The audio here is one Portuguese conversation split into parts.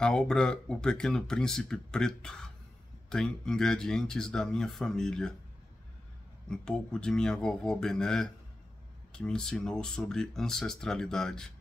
A obra O Pequeno Príncipe Preto tem ingredientes da minha família. Um pouco de minha vovó Bené, que me ensinou sobre ancestralidade,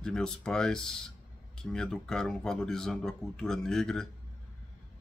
de meus pais, que me educaram valorizando a cultura negra,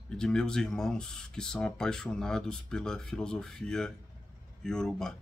e de meus irmãos, que são apaixonados pela filosofia iorubá.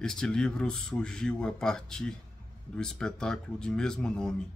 Este livro surgiu a partir do espetáculo de mesmo nome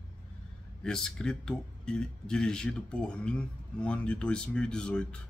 escrito e dirigido por mim no ano de 2018.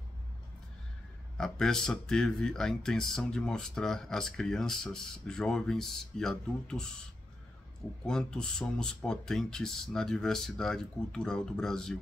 A peça teve a intenção de mostrar às crianças, jovens e adultos o quanto somos potentes na diversidade cultural do Brasil.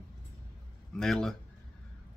Nela,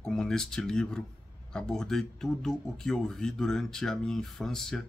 como neste livro, abordei tudo o que ouvi durante a minha infância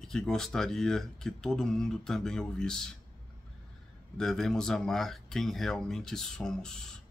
e que gostaria que todo mundo também ouvisse devemos amar quem realmente somos.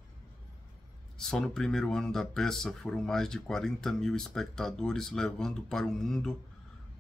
Só no primeiro ano da peça foram mais de 40 mil espectadores levando para o mundo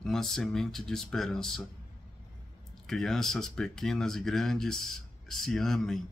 uma semente de esperança. Crianças pequenas e grandes se amem,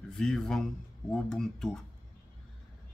vivam o Ubuntu.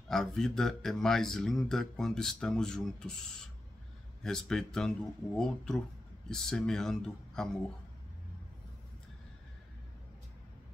A vida é mais linda quando estamos juntos, respeitando o outro e semeando amor.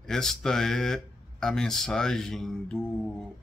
Esta é a mensagem do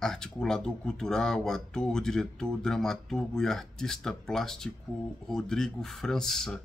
articulador cultural, ator, diretor, dramaturgo e artista plástico Rodrigo França,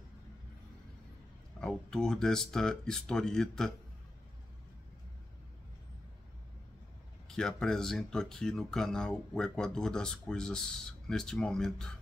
autor desta historieta que apresento aqui no canal O Equador das Coisas neste momento.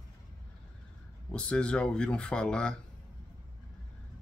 Vocês já ouviram falar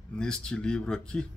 neste livro aqui?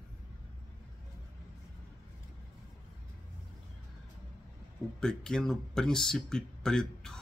O Pequeno Príncipe Preto,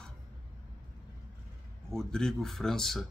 Rodrigo França.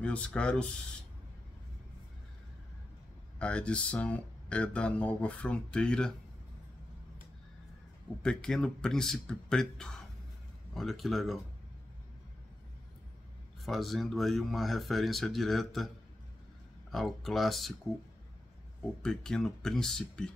Meus caros, a edição é da Nova Fronteira. O Pequeno Príncipe Preto, olha que legal. Fazendo aí uma referência direta ao clássico O Pequeno Príncipe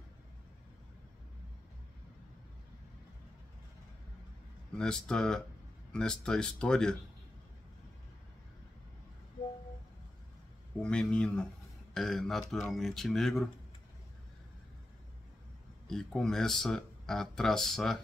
nesta, nesta história, o menino é naturalmente negro e começa a traçar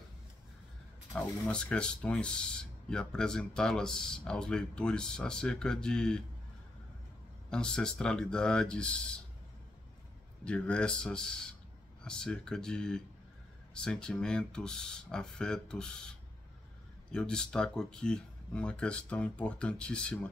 algumas questões e apresentá-las aos leitores acerca de ancestralidades diversas, acerca de sentimentos, afetos, eu destaco aqui uma questão importantíssima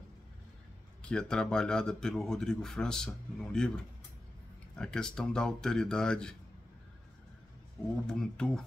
que é trabalhada pelo Rodrigo França no livro, a questão da alteridade, o Ubuntu,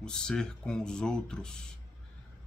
o ser com os outros,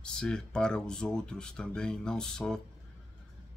ser para os outros também, não só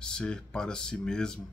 ser para si mesmo.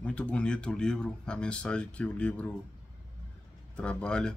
Muito bonito o livro, a mensagem que o livro trabalha.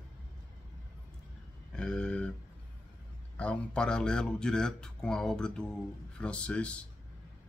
É, há um paralelo direto com a obra do francês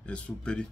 Exupéry.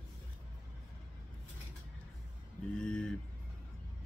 E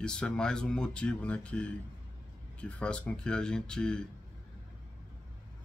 isso é mais um motivo né, que, que faz com que a gente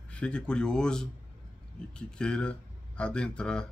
fique curioso e que queira adentrar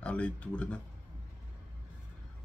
a leitura. Né?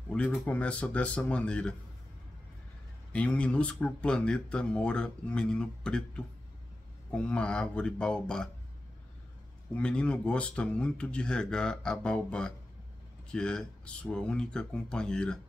O livro começa dessa maneira. Em um minúsculo planeta mora um menino preto com uma árvore baobá. O menino gosta muito de regar a baobá, que é sua única companheira.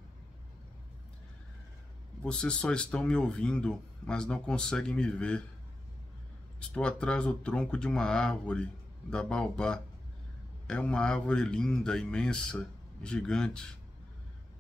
Vocês só estão me ouvindo, mas não conseguem me ver. Estou atrás do tronco de uma árvore, da baobá. É uma árvore linda, imensa, gigante.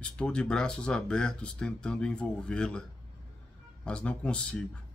Estou de braços abertos tentando envolvê-la, mas não consigo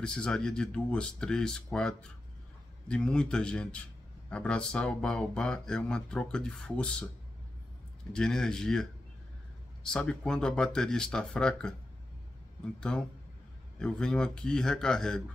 precisaria de duas, três, quatro, de muita gente. Abraçar o baobá é uma troca de força, de energia. Sabe quando a bateria está fraca? Então eu venho aqui e recarrego.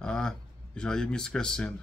Ah, já ia me esquecendo.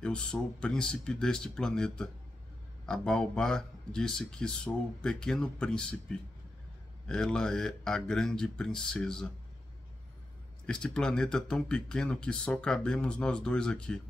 Eu sou o príncipe deste planeta. A Baobá disse que sou o pequeno príncipe. Ela é a grande princesa. Este planeta é tão pequeno que só cabemos nós dois aqui.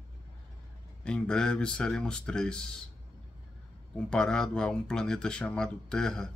Em breve seremos três. Comparado a um planeta chamado Terra,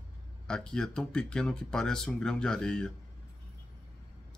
aqui é tão pequeno que parece um grão de areia.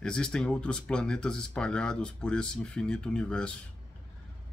Existem outros planetas espalhados por esse infinito universo.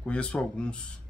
Conheço alguns,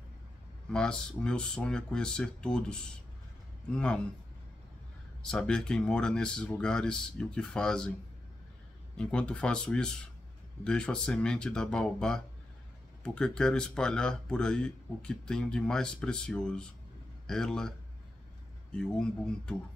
mas o meu sonho é conhecer todos, um a um. Saber quem mora nesses lugares e o que fazem. Enquanto faço isso, deixo a semente da baobá, porque quero espalhar por aí o que tenho de mais precioso, ela e o Ubuntu.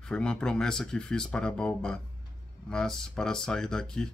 Foi uma promessa que fiz para a baobá, mas para sair daqui,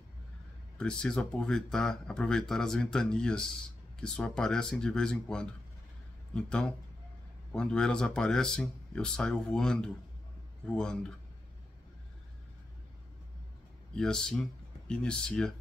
preciso aproveitar, aproveitar as ventanias que só aparecem de vez em quando. Então, quando elas aparecem, eu saio voando, voando. E assim inicia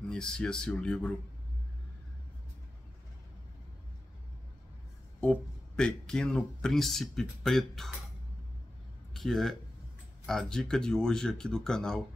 inicia-se o livro O Pequeno Príncipe Preto, que é a dica de hoje aqui do canal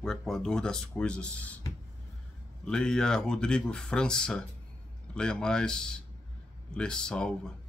O Equador das Coisas. Leia Rodrigo França, leia mais, lê salva.